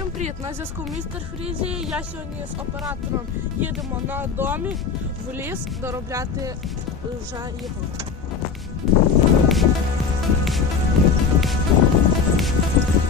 Всім привіт! На зв'язку містер Фрізі. Я сьогодні з оператором їдемо на домі в ліс доробляти вже його.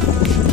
Друзяки,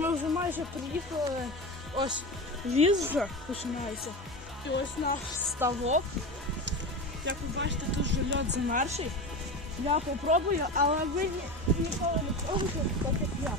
ми вже майже приїхали. Ось ліс вже починається. І ось наш ставок. Як ви бачите, тут вже льод замерший. Я попробую, але ви ні- ніколи не пробуйте, так як я.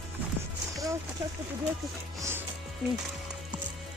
Треба спочатку подивитися.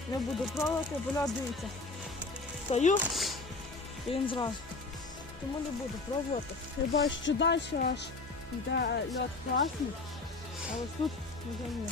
Не буду пробувати, бо льод дивиться. Стою і він зразу. Тому не буду пробувати. Я бачу, що далі аж йде льод класний, а ось тут вже ні.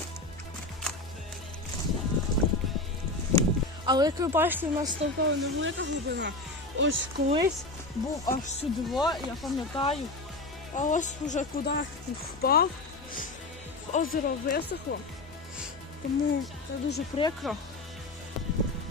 Але як ви бачите, у нас ставкова невелика глибина. Ось колись був аж сюди, я пам'ятаю. А ось вже куди впав, озеро висохло. Тому це дуже прикро.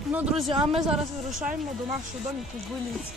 Ну, друзі, а ми зараз вирушаємо до нашого доміку в ліс.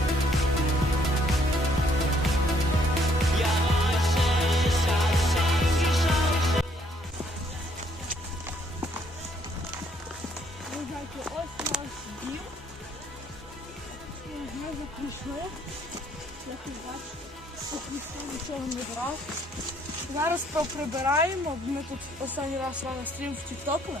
Зараз поприбираємо, ми тут останній раз рано стрім в тіктокли.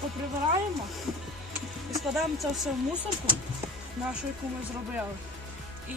Поприбираємо і складаємо це все в мусорку нашу, яку ми зробили. І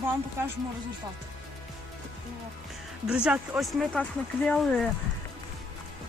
вам покажемо результат. Друзяки, ось ми так наклеїли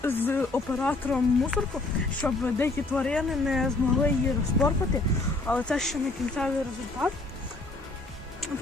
з оператором мусорку, щоб деякі тварини не змогли її розпорпати, але це ще не кінцевий результат.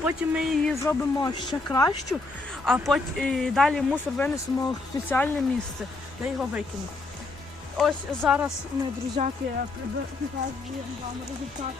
Потім ми її зробимо ще кращу, а потім і далі мусор винесемо в спеціальне місце, де його викинемо. Ось зараз ми, друзяки, показуємо вам результат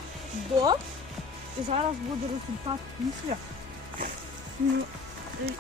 до. І зараз буде результат після. Ну,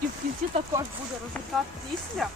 І в кінці також буде результат після.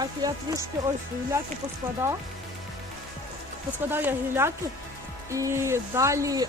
Друзяки, я трішки ось гіляки поскладав. Поскладав я гіляки і далі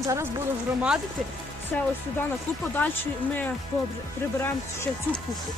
зараз буду громадити. Це ось сюди на купу, далі ми прибираємо ще цю купу.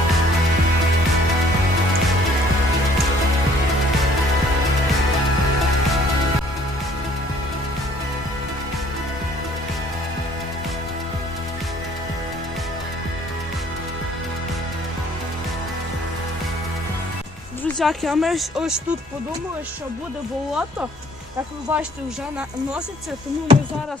Друзяки, а ми ось тут подумали, що буде болото. Як ви бачите, вже носиться, тому ми зараз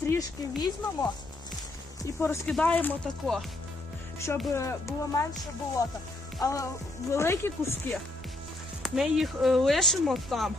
трішки візьмемо і порозкидаємо тако, щоб е, було менше болота. Але великі куски ми їх е, лишимо там.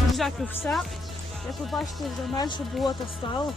Друзяки, все. Як ви бачите, вже менше болота стало.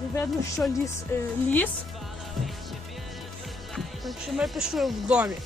Видно, що ліс е, ліс. Так що ми пішли в домик.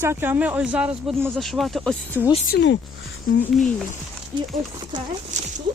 Друзяки, а ми ось зараз будемо зашивати ось цю стіну м- мію. І ось це тут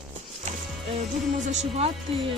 е, будемо зашивати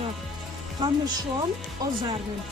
камішом озерним.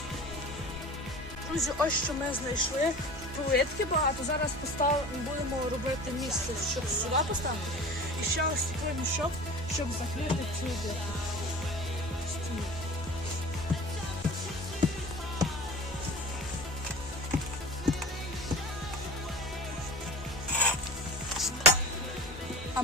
Друзі, ось що ми знайшли. Плитки багато. Зараз постав... будемо робити місце, щоб сюди поставити. І ще ось такий мішок, щоб закрити цю дирку.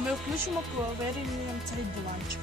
Ми включимо, вирівнюємо цей диванчик.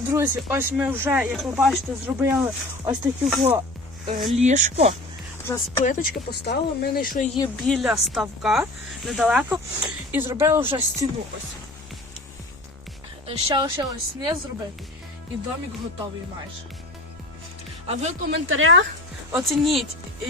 Друзі, ось ми вже, як ви бачите, зробили ось таке е, ліжко. Вже з плиточки поставили. Ми знайшли її біля ставка недалеко і зробили вже стіну ось. Ще лишилось низ зробити. І домик готовий майже. А ви в коментарях оцініть е,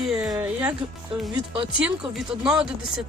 як е, від оцінку від 1 до 10.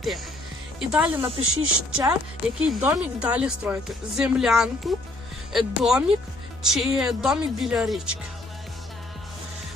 І далі напишіть ще, який домик далі строїти. Землянку, домік домик чи домик біля річки.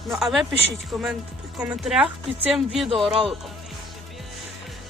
Ну, а ви пишіть в коментарях під цим відеороликом.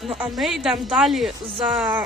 Ну, а ми йдемо далі за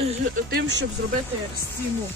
е, тим, щоб зробити стіну.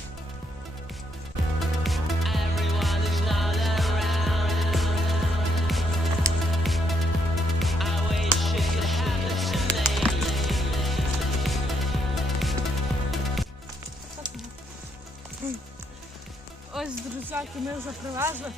Ось, друзяки, ми вже привезли.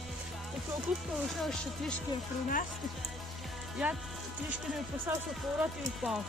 Таку кубку лишилося ще трішки принести. Я трішки не вписався поворот і впав.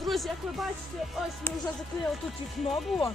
Друзі, як ви бачите, ось ми вже закрили тут вікно було.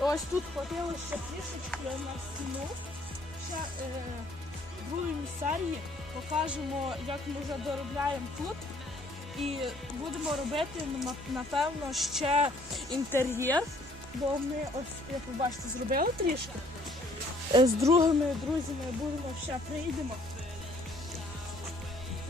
Ось тут хватило ще трішечки на стіну. Ще е, в другій серії покажемо, як ми вже доробляємо тут. І будемо робити напевно ще інтер'єр, бо ми ось, як ви бачите, зробили трішки. Е, З другими друзями будемо ще прийдемо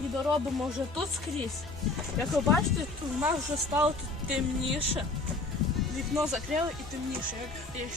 і доробимо вже тут скрізь. Як ви бачите, тут у нас вже стало тут темніше. Вікно закрили і темніше.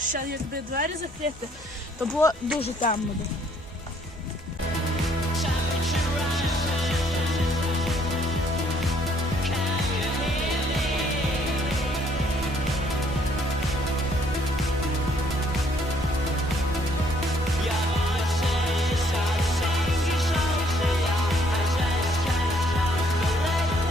Ще якби двері закрити, то було дуже темно.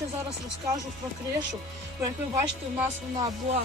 Ще зараз розкажу про кришу. Бо як ви бачите, у нас вона була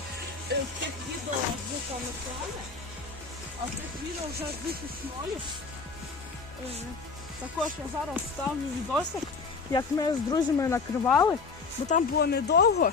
е, в тих відео з камиками, а в тих відео вже з смолі. Е, Також я зараз ставлю відосик, як ми з друзями накривали, бо там було недовго.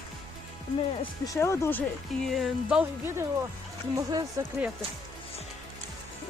Ми спішили дуже і довге відео не могли закрити,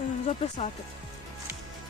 е, записати.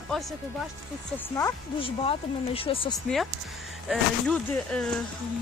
Ось як ви бачите, тут сосна, дуже багато ми знайшли сосни. Е, Люди е,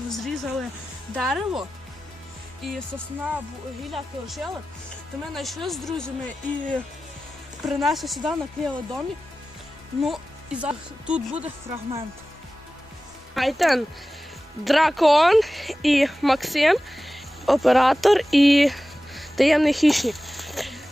зрізали дерево і сосна бу- гіляки. То ми знайшли з друзями і принесли сюди, накрили домик. Ну і зараз тут буде фрагмент. Айтен, дракон і Максим, оператор і таємний хищник.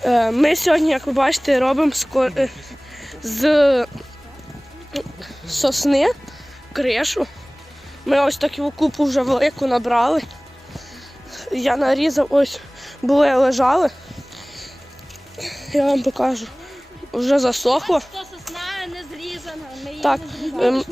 Е, Ми сьогодні, як ви бачите, робимо з сосни кришу. Ми ось таку купу вже велику набрали. Я нарізав, ось були лежали. Я вам покажу. Вже засохло. Сосна не зрізана, ми її Так, не зрізали. ем,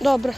добре.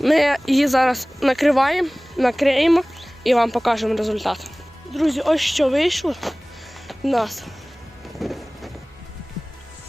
Ми її зараз накриваємо, накриємо і вам покажемо результат. Друзі, ось що вийшло в нас.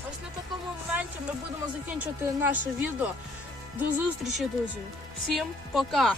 Ось на такому моменті ми будемо закінчувати наше відео. До зустрічі, друзі. Всім пока!